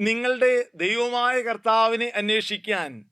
നിങ്ങളുടെ ദൈവമായ കർത്താവിനെ അന്വേഷിക്കാൻ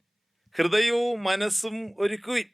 ഹൃദയവും മനസ്സും ഒരുക്കുവിൻ.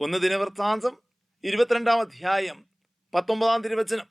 ഒന്ന് ദിനവൃത്താന്തം ഇരുപത്തിരണ്ടാം അധ്യായം പത്തൊമ്പതാം തിരുവചനം.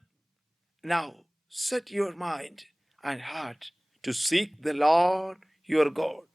Now set your mind and heart to seek the Lord your God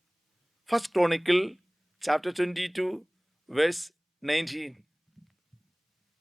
first Chronicle chapter twenty two verse nineteen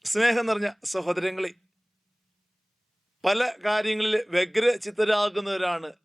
സ്നേഹം നിറഞ്ഞ സഹോദരങ്ങളെ പല കാര്യങ്ങളിൽ വ്യഗ്രചിത്തരാകുന്നവരാണ്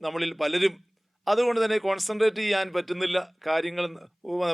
നമ്മളിൽ പലരും അതുകൊണ്ട് തന്നെ കോൺസെൻട്രേറ്റ് ചെയ്യാൻ പറ്റുന്നില്ല കാര്യങ്ങൾ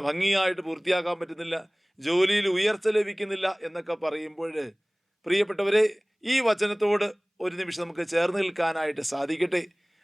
ഭംഗിയായിട്ട് പൂർത്തിയാക്കാൻ പറ്റുന്നില്ല ജോലിയിൽ ഉയർച്ച ലഭിക്കുന്നില്ല എന്നൊക്കെ പറയുമ്പോൾ പ്രിയപ്പെട്ടവരെ ഈ വചനത്തോട് ഒരു നിമിഷം നമുക്ക് ചേർന്ന് നിൽക്കാനായിട്ട് സാധിക്കട്ടെ.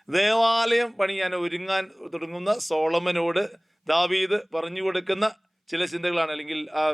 ദേവാലയം പണിയാൻ ഒരുങ്ങാൻ തുടങ്ങുന്ന സോളമനോട് ദാവീദ് പറഞ്ഞു കൊടുക്കുന്ന ചില ചിന്തകളാണ്. അല്ലെങ്കിൽ ആ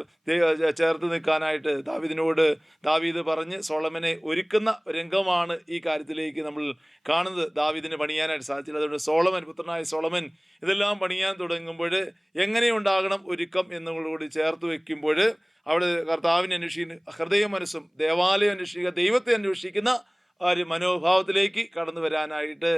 ചേർത്ത് നിൽക്കാനായിട്ട് ദാവീദിനോട് ദാവീദ് പറഞ്ഞ് സോളമനെ ഒരുക്കുന്ന രംഗമാണ് ഈ കാര്യത്തിലേക്ക് നമ്മൾ കാണുന്നത്. ദാവീദിന് പണിയാനായിട്ട് സാധിച്ചില്ല. അതുകൊണ്ട് സോളമൻ പുത്രനായ സോളമൻ ഇതെല്ലാം പണിയാൻ തുടങ്ങുമ്പോൾ എങ്ങനെയുണ്ടാകണം ഒരുക്കം എന്നുകൂടി ചേർത്ത് വയ്ക്കുമ്പോൾ അവിടെ കർത്താവിനെ അന്വേഷിക്കുന്ന ഹൃദയ മനസ്സും ദേവാലയം അന്വേഷിക്കുക ദൈവത്തെ അന്വേഷിക്കുന്ന ആ ഒരു മനോഭാവത്തിലേക്ക് കടന്നു വരാനായിട്ട്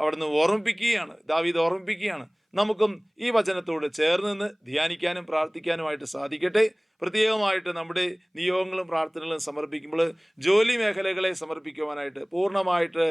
അവിടുന്ന് ഓർമ്മിപ്പിക്കുകയാണ്. ദാവീദ് ഓർമ്മിപ്പിക്കുകയാണ്. നമുക്കും ഈ വചനത്തോട് ചേർന്ന് നിന്ന് ധ്യാനിക്കാനും പ്രാർത്ഥിക്കാനുമായിട്ട് സാധിക്കട്ടെ. പ്രത്യേകമായിട്ട് നമ്മുടെ നിയോഗങ്ങളും പ്രാർത്ഥനകളും സമർപ്പിക്കുമ്പോൾ ജോലി മേഖലകളെ സമർപ്പിക്കുവാനായിട്ട് പൂർണമായിട്ട്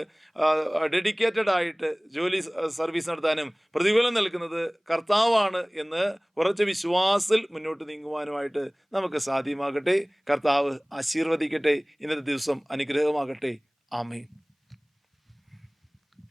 ഡെഡിക്കേറ്റഡ് ആയിട്ട് ജോലി സർവീസ് നടത്താനും പ്രതിഫലം നൽകുന്നത് കർത്താവാണ് എന്ന് ഉറച്ച വിശ്വാസത്തിൽ മുന്നോട്ട് നീങ്ങുവാനുമായിട്ട് നമുക്ക് സാധ്യമാകട്ടെ. കർത്താവ് ആശീർവദിക്കട്ടെ. ഇന്നത്തെ ദിവസം അനുഗ്രഹമാകട്ടെ. ആമേൻ.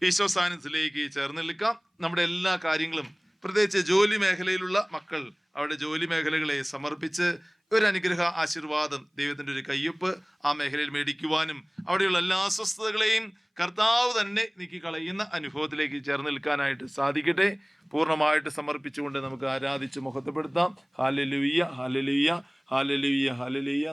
ഈശോ സാന്നിധ്യത്തിലേക്ക് ചേർന്ന് നിൽക്കാം. നമ്മുടെ എല്ലാ കാര്യങ്ങളും പ്രത്യേകിച്ച് ജോലി മേഖലയിലുള്ള മക്കൾ അവരുടെ ജോലി മേഖലകളെ സമർപ്പിച്ച് ഒരു അനുഗ്രഹ ആശീർവാദം ദൈവത്തിന്റെ ഒരു കയ്യൊപ്പ് ആ മേഖലയിൽ മേടിക്കുവാനും അവിടെയുള്ള എല്ലാ അസ്വസ്ഥതകളെയും കർത്താവ് തന്നെ നീക്കി കളയുന്ന അനുഭവത്തിലേക്ക് ചേർന്ന് നിൽക്കാനായിട്ട് സാധിക്കട്ടെ. പൂർണമായിട്ട് സമർപ്പിച്ചുകൊണ്ട് നമുക്ക് ആരാധിച്ച് മുഖത്തപ്പെടുത്താം. ഹാലലുയ്യ ഹാലലുയ്യ ഹാലലുയ്യ ഹാലലുയ്യ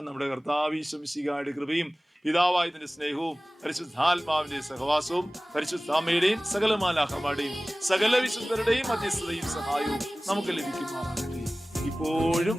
നമ്മുടെ കർത്താവീശ്വംശികാട് കൃപയും പിതാവായതിന്റെ സ്നേഹവും പരിശുദ്ധാത്മാവിന്റെ സഹവാസവും പരിശുദ്ധാമയുടെയും സകല മാലാഹമാരുടെയും സകല വിശുദ്ധരുടെയും മധ്യസ്ഥതയും സഹായവും നമുക്ക് ലഭിക്കുമാറാകട്ടെ. ഇപ്പോഴും എപ്പോഴും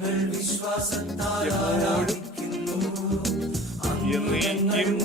എന്നേക്കും